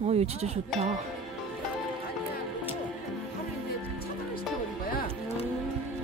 어 이거 진짜 좋다.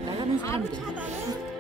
나가는 사람들.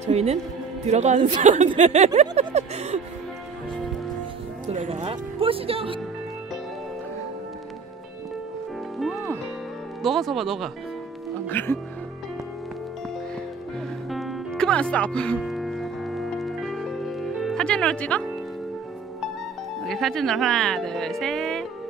저희는 들어가는 사람들. 들어가. 보시죠. 와, 너가 서봐, 너가. 아, 그래? 그만 스탑. 사진으로 찍어? 여기 사진으로 하나, 둘, 셋.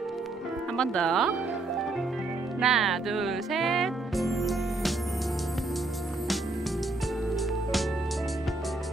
한 번 더. 하나, 둘, 셋.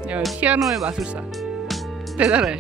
야, 피아노의 마술사. 대단해.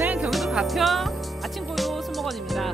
여기는 경기도 가평 아침 고요 수목원입니다.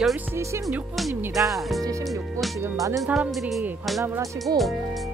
10시 16분입니다. 16분 지금 많은 사람들이 관람을 하시고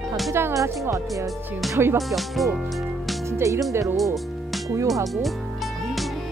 다 퇴장을 하신 것 같아요. 지금 저희밖에 없고 진짜 이름대로 고요하고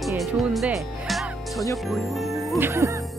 예 좋은데 저녁 고요.